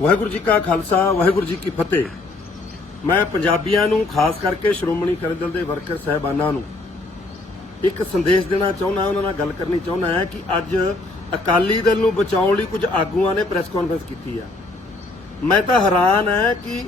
ਵਾਹਿਗੁਰੂ ਜੀ ਕਾ ਖਾਲਸਾ, ਵਾਹਿਗੁਰੂ ਜੀ ਕੀ ਫਤਿਹ। ਮੈਂ ਪੰਜਾਬੀਆਂ ਨੂੰ, ਖਾਸ ਕਰਕੇ ਸ਼੍ਰੋਮਣੀ ਅਕਾਲੀ ਦਲ ਦੇ ਵਰਕਰ ਸਹਿਬਾਨਾਂ ਨੂੰ ਇੱਕ ਸੰਦੇਸ਼ ਦੇਣਾ ਚਾਹੁੰਦਾ, ਉਹਨਾਂ ਨਾਲ ਗੱਲ ਕਰਨੀ ਚਾਹੁੰਦਾ ਹੈ ਕਿ ਅੱਜ ਅਕਾਲੀ ਦਲ ਨੂੰ ਬਚਾਉਣ ਲਈ ਕੁਝ ਆਗੂਆਂ ਨੇ ਪ੍ਰੈਸ ਕਾਨਫਰੰਸ ਕੀਤੀ ਆ। ਮੈਂ ਤਾਂ ਹੈਰਾਨ ਹੈ ਕਿ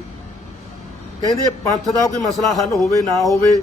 ਕਹਿੰਦੇ ਪੰਥ ਦਾ ਕੋਈ ਮਸਲਾ ਹੱਲ ਹੋਵੇ, ਨਾ ਹੋਵੇ।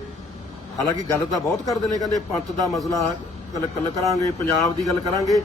ਹਾਲਾਂਕਿ ਗੱਲ ਤਾਂ ਬਹੁਤ ਕਰਦੇ ਨੇ, ਕਹਿੰਦੇ ਪੰਥ ਦਾ ਮਸਲਾ ਗੱਲ ਕਰਾਂਗੇ, ਪੰਜਾਬ ਦੀ ਗੱਲ ਕਰਾਂਗੇ।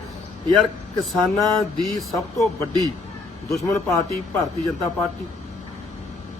ਯਾਰ ਕਿਸਾਨਾਂ ਦੀ ਸਭ ਤੋਂ ਵੱਡੀ ਦੁਸ਼ਮਣ ਪਾਰਟੀ, ਭਾਰਤੀ ਜਨਤਾ ਪਾਰਟੀ,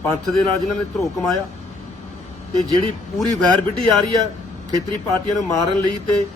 ਪੰਥ ਦੇ ਨਾਲ ਜਿਨ੍ਹਾਂ ਨੇ ਧਰੋ ਕਮਾਇਆ ਤੇ ਜਿਹੜੀ ਪੂਰੀ ਵੈਰ ਵਿੱਢੀ ਆ ਰਹੀ ਹੈ ਖੇਤਰੀ ਪਾਰਟੀਆਂ ਨੂੰ ਮਾਰਨ ਲਈ ਤੇ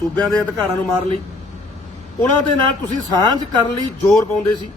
ਸੂਬਿਆਂ ਦੇ ਅਧਿਕਾਰਾਂ ਨੂੰ ਮਾਰਨ ਲਈ, ਉਹਨਾਂ ਦੇ ਨਾਲ ਤੁਸੀਂ ਸਾਂਝ ਕਰਨ ਲਈ ਜ਼ੋਰ ਪਾਉਂਦੇ ਸੀ।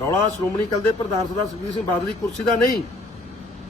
ਰੌਲਾ ਸ਼੍ਰੋਮਣੀ ਅਕਾਲੀ ਦੇ ਪ੍ਰਧਾਨ ਸਰਦਾਰ ਸੁਖਬੀਰ ਸਿੰਘ ਬਾਦਲ ਦੀ ਕੁਰਸੀ ਦਾ ਨਹੀਂ,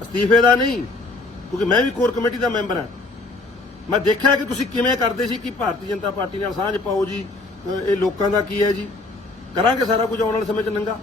ਅਸਤੀਫੇ ਦਾ ਨਹੀਂ, ਕਿਉਂਕਿ ਮੈਂ ਵੀ ਕੋਰ ਕਮੇਟੀ ਦਾ ਮੈਂਬਰ ਹਾਂ। ਮੈਂ ਦੇਖਿਆ ਕਿ ਤੁਸੀਂ ਕਿਵੇਂ ਕਰਦੇ ਸੀ ਕਿ ਭਾਰਤੀ ਜਨਤਾ ਪਾਰਟੀ ਨਾਲ ਸਾਂਝ ਪਾਓ ਜੀ ਇਹ ਲੋਕਾਂ ਦਾ ਕੀ ਹੈ ਜੀ? ਕਰਾਂਗੇ ਸਾਰਾ ਕੁਝ ਆਉਣ ਵਾਲੇ ਸਮੇਂ 'ਚ ਨੰਗਾ।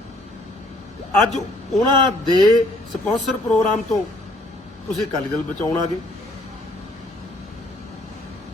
ਅੱਜ ਉਹਨਾਂ ਦੇ ਸਪਾਂਸਰ ਪ੍ਰੋਗਰਾਮ ਤੋਂ ਤੁਸੀਂ ਅਕਾਲੀ ਦਲ ਬਚਾਉਣ ਆ ਗਏ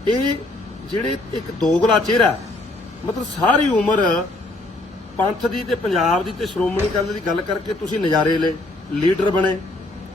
ਇਹ ਜਿਹੜੇ ਇੱਕ ਦੋਗਲਾ ਚਿਹਰਾ, ਮਤਲਬ ਸਾਰੀ ਉਮਰ ਪੰਥ ਦੀ ਤੇ ਪੰਜਾਬ ਦੀ ਤੇ ਸ਼੍ਰੋਮਣੀ ਅਕਾਲੀ ਦਲ ਦੀ ਗੱਲ ਕਰਕੇ ਤੁਸੀਂ ਨਜ਼ਾਰੇ ਲਏ, ਲੀਡਰ ਬਣੇ,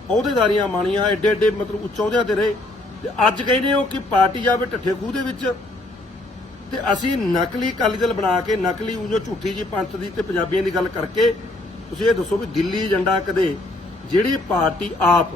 ਅਹੁਦੇਦਾਰੀਆਂ ਮਾਣੀਆਂ ਐਡੇ ਐਡੇ ਮਤਲਬ ਉੱਚ ਅਹੁਦਿਆਂ ਤੇ ਰਹੇ। ਤੇ ਅੱਜ ਕਹਿੰਦੇ ਹੋ ਕਿ ਪਾਰਟੀ ਜਾਵੇ ਢੱਠੇ ਖੂਹ ਦੇ ਵਿੱਚ ਤੇ ਅਸੀਂ ਨਕਲੀ ਅਕਾਲੀ ਦਲ ਬਣਾ ਕੇ, ਨਕਲੀ ਉਹ ਝੂਠੀ ਜੀ ਪੰਥ ਦੀ ਤੇ ਪੰਜਾਬੀਆਂ ਦੀ ਗੱਲ ਕਰਕੇ ਤੁਸੀਂ ਇਹ ਦੱਸੋ ਵੀ ਦਿੱਲੀ ਏਜੰਡਾ ਕਦੇ ਜਿਹੜੀ ਪਾਰਟੀ ਆਪ,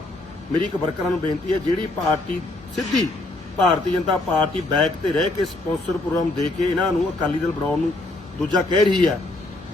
ਮੇਰੀ ਇੱਕ ਵਰਕਰਾਂ ਨੂੰ ਬੇਨਤੀ ਹੈ, ਜਿਹੜੀ ਪਾਰਟੀ ਸਿੱਧੀ ਭਾਰਤੀ ਜਨਤਾ ਪਾਰਟੀ ਬੈਕ ਤੇ ਰਹਿ ਕੇ ਸਪਾਂਸਰ ਪ੍ਰੋਗਰਾਮ ਦੇ ਕੇ ਇਹਨਾਂ ਨੂੰ ਅਕਾਲੀ ਦਲ ਬਣਾਉਣ ਨੂੰ ਦੂਜਾ ਕਹਿ ਰਹੀ ਹੈ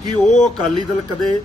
ਕਿ ਉਹ ਅਕਾਲੀ ਦਲ ਕਦੇ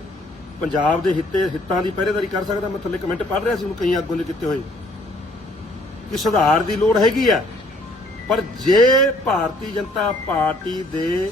ਪੰਜਾਬ ਦੇ ਹਿੱਤੇ, ਹਿੱਤਾਂ ਦੀ ਪਹਿਰੇਦਾਰੀ ਕਰ ਸਕਦਾ। ਮੈਂ ਥੱਲੇ ਕਮੈਂਟ ਪੜ੍ਹ ਰਿਹਾ ਸੀ, ਉਹਨੂੰ ਕਈ ਆਗੂ ਨੇ ਕੀਤੇ ਹੋਏ। ਕਿ ਸੁਧਾਰ ਦੀ ਲੋੜ ਹੈਗੀ ਆ ਪਰ ਜੇ ਭਾਰਤੀ ਜਨਤਾ ਪਾਰਟੀ ਦੇ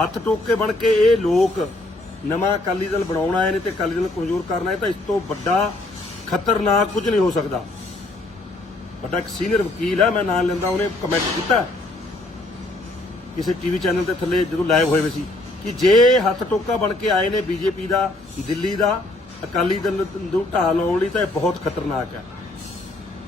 ਹੱਥ ਟੋਕੇ ਬਣ ਕੇ ਇਹ ਲੋਕ ਨਵਾਂ ਅਕਾਲੀ ਦਲ ਬਣਾਉਣ ਆਏ ਨੇ ਤੇ ਅਕਾਲੀ ਦਲ ਨੂੰ ਕਮਜ਼ੋਰ ਕਰਨਾ ਹੈ ਤਾਂ ਇਸ ਤੋਂ ਵੱਡਾ ਖਤਰਨਾਕ ਕੁਝ ਨਹੀਂ ਹੋ ਸਕਦਾ। ਵੱਡਾ ਇੱਕ ਸੀਨੀਅਰ ਵਕੀਲ ਹੈ, ਮੈਂ ਨਾਂ ਲੈਂਦਾ, ਉਹਨੇ ਕਮੈਂਟ ਕੀਤਾ। ਕਿਸੇ ਟੀਵੀ ਚੈਨਲ ਤੇ ਥੱਲੇ ਜਦੋਂ ਲਾਈਵ ਹੋਏ ਹੋਏ ਸੀ ਕਿ ਜੇ ਹੱਥ ਟੋਕਾ ਬਣ ਕੇ ਆਏ ਨੇ ਬੀਜੇਪੀ ਦਾ, ਦਿੱਲੀ ਦਾ, ਅਕਾਲੀ ਦਲ ਨੂੰ ਢਾਹ ਲਾਉਣ ਲਈ ਤਾਂ ਇਹ ਬਹੁਤ ਖਤਰਨਾਕ ਹੈ।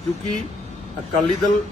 ਕਿਉਂਕਿ ਅਕਾਲੀ ਦਲ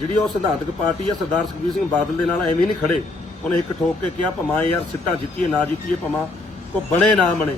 ਜਿਹੜੀ ਉਹ ਸਿਧਾਂਤਕ ਪਾਰਟੀ ਆ, ਸਰਦਾਰ ਸੁਖਬੀਰ ਸਿੰਘ ਬਾਦਲ ਦੇ ਨਾਲ ਐਵੇਂ ਨਹੀਂ ਖੜੇ। ਉਹਨੇ ਇੱਕ ਠੋਕ ਕੇ ਕਿਹਾ, ਭਮਾ ਯਾਰ, ਸਿੱਟਾ ਜਿੱਤੀਏ, ਨਾ ਜਿੱਤੀਏ ਭਮਾ ਕੋ ਬਣੇ ਨਾ ਬਣੇ।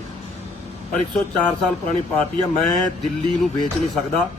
ਪਰ 104 ਸਾਲ ਪੁਰਾਣੀ ਪਾਰਟੀ ਆ, ਮੈਂ ਦਿੱਲੀ ਨੂੰ ਵੇਚ ਨਹੀਂ ਸਕਦਾ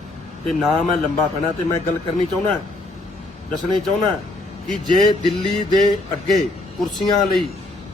ਤੇ ਨਾ ਮੈਂ ਲੰਬਾ ਪੈਣਾ ਤੇ ਮੈਂ ਗੱਲ ਕਰਨੀ ਚਾਹੁੰਦਾ ਦੱਸਣੀ ਚਾਹੁੰਦਾ ਕਿ ਜੇ ਦਿੱਲੀ ਦੇ ਅੱਗੇ ਕੁਰਸੀਆਂ ਲਈ,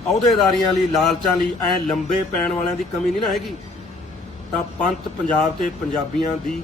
ਅਹੁਦੇਦਾਰੀਆਂ ਲਈ, ਲਾਲਚਾਂ ਲਈ ਐ ਲੰਬੇ ਪੈਣ ਵਾਲਿਆਂ ਦੀ ਕਮੀ ਨਹੀਂ ਨਾ ਹੈਗੀ, ਤਾਂ ਪੰਥ ਪੰਜਾਬ ਤੇ ਪੰਜਾਬੀਆਂ ਦੀ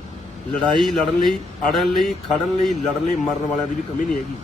ਲੜਾਈ ਲੜਨ ਲਈ, ਅੜਨ ਲਈ, ਖੜਨ ਲਈ, ਲੜਨ ਲਈ ਮਰਨ ਵਾਲਿਆਂ ਦੀ ਵੀ ਕਮੀ ਨਹੀਂ ਹੈਗੀ।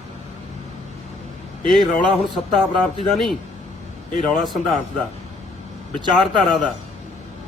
ਇਹ ਰੌਲਾ ਹੁਣ ਸੱਤਾ ਪ੍ਰਾਪਤੀ ਦਾ ਨਹੀਂ, ਇਹ ਰੌਲਾ ਸਿਧਾਂਤ ਦਾ, ਵਿਚਾਰਧਾਰਾ ਦਾ,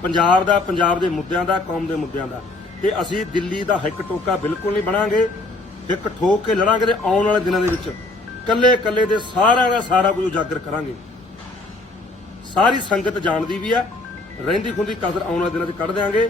ਪੰਜਾਬ ਦਾ, ਪੰਜਾਬ ਦੇ ਮੁੱਦਿਆਂ ਦਾ, ਕੌਮ ਦੇ ਮੁੱਦਿਆਂ ਦਾ। ਤੇ ਅਸੀਂ ਦਿੱਲੀ ਦਾ ਹਿੱਕ ਟੋਕਾ ਬਿਲਕੁਲ ਨਹੀਂ ਬਣਾਂਗੇ, ਇੱਕ ਠੋਕ ਕੇ ਲੜਾਂਗੇ ਤੇ ਆਉਣ ਵਾਲੇ ਦਿਨਾਂ ਦੇ ਵਿੱਚ ਕੱਲੇ ਕੱਲੇ ਦੇ ਸਾਰਿਆਂ ਦਾ ਸਾਰਾ ਕੁਝ ਉਜਾਗਰ ਕਰਾਂਗੇ। ਸਾਰੀ ਸੰਗਤ ਜਾਣਦੀ ਵੀ ਹੈ ਰਹਿੰਦੀ ਖੁੰਦੀ ਕਦਰ ਆਉਣ ਵਾਲੇ ਦਿਨਾਂ 'ਚ ਕੱਢ ਦਿਆਂਗੇ।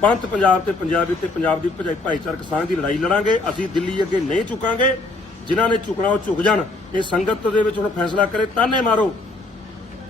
ਪੰਥ ਪੰਜਾਬ ਤੇ ਪੰਜਾਬੀ ਤੇ ਪੰਜਾਬ ਦੀ ਭਾਈ- ਭਾਈਚਾਰਕ ਸਾਂਝ ਦੀ ਲੜਾਈ ਲੜਾਂਗੇ, ਅਸੀਂ ਦਿੱਲੀ ਅੱਗੇ ਨਹੀਂ ਝੁਕਾਂਗੇ। ਜਿਨ੍ਹਾਂ ਨੇ ਝੁਕਣਾ ਉਹ ਝੁਕ ਜਾਣ। ਇਹ ਸੰਗਤ ਦੇ ਵਿੱਚ ਹੁਣ ਫੈਸਲਾ ਕਰੇ, ਤਾਨੇ ਮਾਰੋ।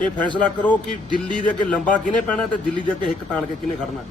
ਇਹ ਫੈਸਲਾ ਕਰੋ ਕਿ ਦਿੱਲੀ ਦੇ ਅੱਗੇ ਲੰਬਾ ਕਿਹਨੇ ਪੈਣਾ ਤੇ ਦਿੱਲੀ ਦੇ ਅੱਗੇ ਹਿੱਕ ਤਾਣ ਕੇ ਕਿਹਨੇ ਖੜਨਾ।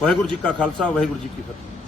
ਵਾਹਿਗੁਰੂ ਜੀ ਕਾ ਖਾਲਸਾ, ਵਾਹਿਗੁਰੂ ਜੀ ਕੀ ਫਤਿਹ।